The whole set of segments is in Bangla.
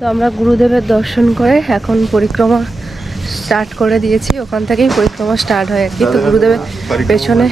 তো আমরা গুরুদেবের দর্শন করে এখন পরিক্রমা স্টার্ট করে দিয়েছি। ওখান থেকেই পরিক্রমা স্টার্ট হয় আর কি। তো গুরুদেবের পেছনে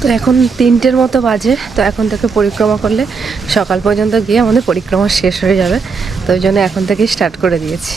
তো এখন তিনটের মতো বাজে। তো এখন থেকে পরিক্রমা করলে সকাল পর্যন্ত গিয়ে আমাদের পরিক্রমা শেষ হয়ে যাবে। তো ওই জন্য এখন থেকেই স্টার্ট করে দিয়েছি।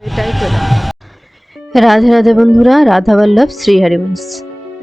এটাই পেলাম রাধে রাধে বন্ধুরা, রাধা বল্লভ, শ্রী হরিবংশ।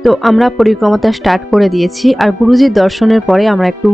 তো আমরা পরিক্রমাটা স্টার্ট করে দিয়েছি আর গুরুজির দর্শনের পরে আমরা একটু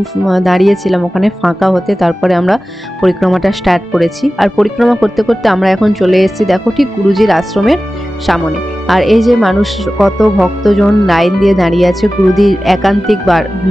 দাঁড়িয়েছিলাম ওখানে ফাঁকা হতে, তারপরে আমরা পরিক্রমাটা স্টার্ট করেছি। আর পরিক্রমা করতে করতে আমরা এখন চলে এসেছি, দেখো ঠিক গুরুজির আশ্রমের সামনে। আর এই যে মানুষ কত ভক্তজন লাইন দিয়ে দাঁড়িয়ে আছে গুরুজির একান্তিক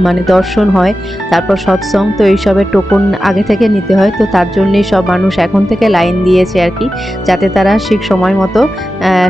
মানে দর্শন হয়, তারপর সৎসং তো এইসবের টোকন আগে থেকে নিতে হয়, তো তার জন্যই সব মানুষ এখন থেকে লাইন দিয়েছে আর কি, যাতে তারা ঠিক সময় মতো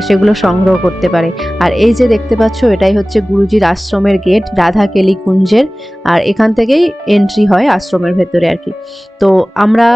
সেগুলো সংগ্রহ করতে পারে। আর এই যে দেখতে পাচ্ছ, এটাই হচ্ছে গুরুজির আশ্রমের গেট রাধা কেলি কুঞ্জের আর এখান থেকেই এন্ট্রি হয় আশ্রমের ভেতরে আর কি। তো আমরা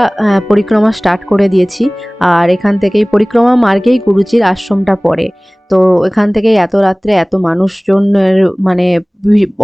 পরিক্রমা স্টার্ট করে দিয়েছি, আর এখান থেকেই পরিক্রমা মার্গেই গুরুজির আশ্রমটা পড়ে। তো এখান থেকেই এত রাত্রে এত মানুষজনের মানে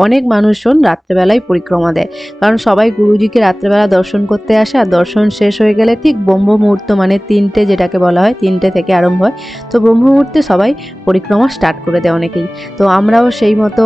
অনেক মানুষজন রাত্রেবেলায় পরিক্রমা দেয়। কারণ সবাই গুরুজিকে রাত্রেবেলা দর্শন করতে আসে আর দর্শন শেষ হয়ে গেলে ঠিক ব্রহ্ম মুহূর্ত মানে তিনটে যেটাকে বলা হয়, তিনটে থেকে আরম্ভ হয়। তো ব্রহ্ম মুহূর্তে সবাই পরিক্রমা স্টার্ট করে দেয় অনেকেই। তো আমরাও সেই মতো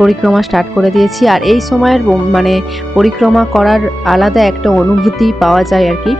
পরিক্রমা স্টার্ট করে দিয়েছি। আর এই সময়ের মানে পরিক্রমা করার আলাদা একটা অনুভূতি পাওয়া যায় আর কি।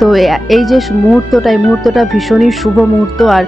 তো এই যে মুহূর্তটা, এই মুহূর্তটা ভীষণই শুভ মুহূর্ত আর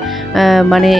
মানে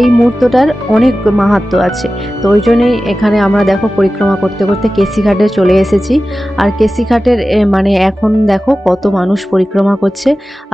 এই মুহূর্তটার অনেক মাহাত্ম্য আছে। তো ওই জন্যই এখানে আমরা দেখো পরিক্রমা করতে করতে কেসিঘাটে চলে এসেছি। আর কেসিঘাটের মানে এখন দেখো কত মানুষ পরিক্রমা করছে।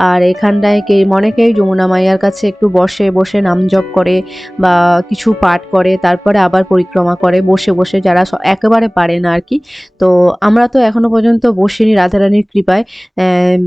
আর এখানটায় কে অনেকেই যমুনা মাইয়ার কাছে একটু বসে বসে নাম জপ করে বা কিছু পাঠ করে, তারপরে আবার পরিক্রমা করে, বসে বসে যারা একেবারে পারে না আর কি। তো আমরা তো এখনও পর্যন্ত বসিনি রাধারানীর কৃপায়।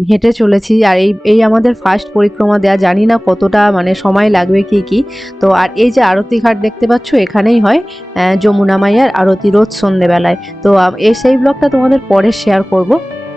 হেঁটে চলেছি আর এই এই আমাদের ফার্স্ট পরিক্রমা দেয়া জানি না কতটা মানে সময় লাগবে কি কি। তো আর এই যে আরতি ঘাট দেখতে পাচ্ছ, এখানেই হয় যমুনা মাইয়ার আরতি রোজ সন্ধেবেলায়। তো এই সেই ব্লগটা তোমাদের পরে শেয়ার করব।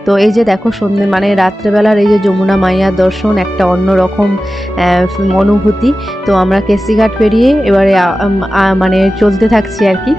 তো এই যে দেখো সন্ধ্যে মানে রাত্রেবেলার এই যে যমুনা মাইয়ার দর্শন, একটা অন্যরকম অনুভূতি। তো আমরা কেসিঘাট পেরিয়ে এবারে মানে চলতে থাকছি আর কি।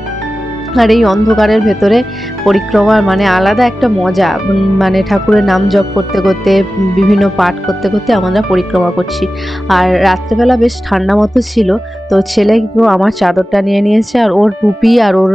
আর এই অন্ধকারের ভেতরে পরিক্রমার মানে আলাদা একটা মজা। মানে ঠাকুরের নাম জপ করতে করতে, বিভিন্ন পাঠ করতে করতে আমরা পরিক্রমা করছি। আর রাত্রেবেলা বেশ ঠান্ডা মতো ছিল, তো ছেলে আমার চাদরটা নিয়ে নিয়েছে আর ওর টুপি আর ওর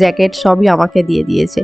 জ্যাকেট সবই আমাকে দিয়ে দিয়েছে।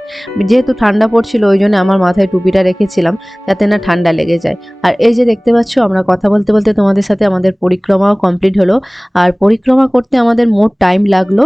যেহেতু ঠান্ডা পড়ছিল ওই জন্য আমার মাথায় টুপিটা রেখেছিলাম, যাতে না ঠান্ডা লেগে যায়। আর এই যে দেখতে পাচ্ছ, আমরা কথা বলতে বলতে তোমাদের সাথে আমাদের পরিক্রমাও কমপ্লিট হলো। আর পরিক্রমা করতে আমাদের মোট টাইম লাগল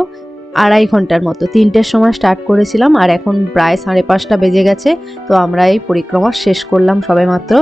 আড়াই ঘণ্টার মতো। তিনটের সময় স্টার্ট করেছিলাম আর এখন প্রায় সাড়ে পাঁচটা বেজে গেছে। তো আমরা এই পরিক্রমা শেষ করলাম সবে মাত্র।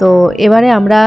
তো এবারে আমরা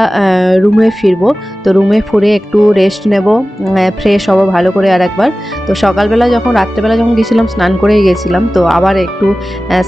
রুমে ফিরবো। তো রুমে ফুরে একটু রেস্ট নেব ফ্রেশ হব ভালো করে আর একবার। তো সকালবেলা যখন, রাত্রেবেলা যখন গেছিলাম, স্নান করেই গেছিলাম। তো আবার একটু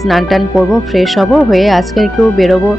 স্নান টান করব ফ্রেশ হব হয়ে আজকে একটু বেরোবো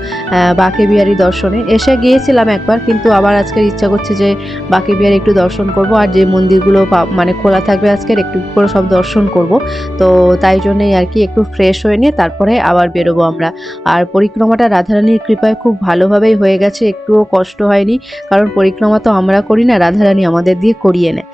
বাঁকে বিহারি দর্শনে। এসে গিয়েছিলাম একবার, কিন্তু আবার আজকের ইচ্ছা করছে যে বাঁকে বিহারি একটু দর্শন করব। আর যে মন্দিরগুলো মানে খোলা থাকবে আজকের, একটু করে সব দর্শন করব। তো তাই জন্যই আর কি একটু ফ্রেশ হয়ে নিয়ে তারপরে আবার বেরোবো আমরা। আর পরিক্রমাটা রাধারানীর কৃপায় খুব ভালোভাবেই হয়ে গেছে, একটুও কষ্ট হয়নি। কারণ পরিক্রমা তো আমরা করি না, রাধারানী আমাদের দিয়ে করিয়ে নেয়।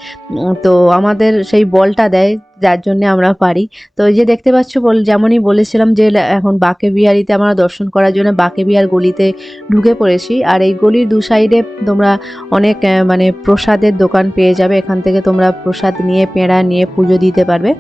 তো আমাদের সেই বলটা দেয় যার জন্য আমরা পারি। তো এই যে দেখতে পাচ্ছ, বল, যেমনই বলেছিলাম যে এখন বাঁকে বিহারিতে আমরা দর্শন করার জন্য বাঁকে বিহার গলিতে ঢুকে পড়েছি। আর এই গলির দু সাইডে তোমরা অনেক মানে প্রসাদের দোকান পেয়ে যাবে। এখান থেকে তোমরা প্রসাদ নিয়ে, পেঁড়া নিয়ে পুজো দিতে পারবে।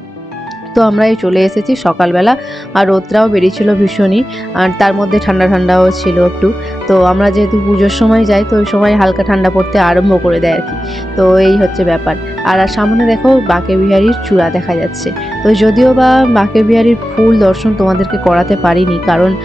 তো আমরা এই চলে এসেছি সকালবেলা। আর রোদটাও বেরিয়েছিল ভীষণই। আর তার মধ্যে ঠান্ডা ঠান্ডাও ছিল একটু। তো আমরা যেহেতু পুজোর সময় যাই, তো ওই সময় হালকা ঠান্ডা পড়তে আরম্ভ করে দেয় আর কি। তো এই হচ্ছে ব্যাপার। আর আর সামনে দেখো বাঁকে বিহারির চূড়া দেখা যাচ্ছে। তো যদিও বা বাঁকে বিহারির ফুল দর্শন তোমাদেরকে করাতে পারিনি, কারণ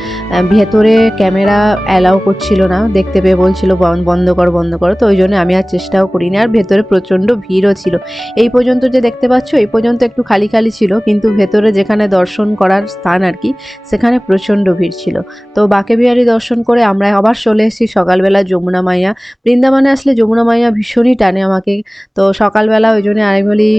ভেতরে ক্যামেরা অ্যালাউ করছিল না, দেখতে পেয়ে বলছিল বন- বন্ধ করো বন্ধ করো, তো ওই জন্য আমি আর চেষ্টাও করিনি, আর ভেতরে প্রচণ্ড ভিড়ও ছিল। এই পর্যন্ত যে দেখতে পাচ্ছ, এই পর্যন্ত একটু খালি খালি ছিল, কিন্তু ভেতরে যেখানে দর্শন করার স্থান আর কি, সেখানে প্রচণ্ড ভিড় ছিল। তো বাকে বিহারি দর্শন করে আমরা আবার চলে এসেছি সকালবেলা যমুনা মাইয়া। বৃন্দাবনে আসলে যমুনা মাইয়া ভীষণই টানে আমাকে। তো সকালবেলা ওই জন্য আমি বলি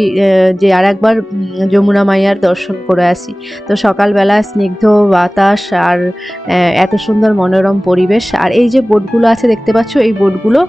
যে আর একবার যমুনা মাইয়ার দর্শন করে আসি। তো সকালবেলা স্নিগ্ধ বাতাস আর এত সুন্দর মনোরম পরিবেশ। আর এই যে বোটগুলো আছে, দেখতে পাচ্ছ? এই বোটগুলো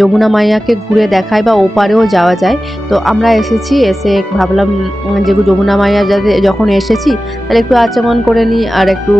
যমুনা মাইয়াকে ঘুরে দেখায় বা ওপারেও যাওয়া যায়। তো আমরা এসেছি, এসে ভাবলাম যে যমুনা মাইয়া যাতে, যখন এসেছি, তাহলে একটু আচমন করে নিই আর একটু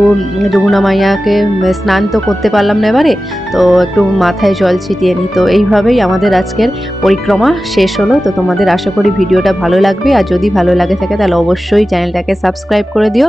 যমুনা মাইয়াকে স্নান তো করতে পারলাম না এবারে, তো একটু মাথায় জল ছিটিয়ে নিই। তো এইভাবেই আমাদের আজকের পরিক্রমা শেষ হলো। তো তোমাদের আশা করি ভিডিওটা ভালো লাগবে। আর যদি ভালো লাগে থাকে, তাহলে অবশ্যই চ্যানেলটাকে সাবস্ক্রাইব করে দিও।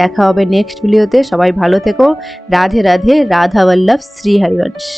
দেখা হবে নেক্সট ভিডিওতে সবাই ভালো থেকো। রাধে রাধে। রাধা বল্লভ, শ্রী হরিবংশ।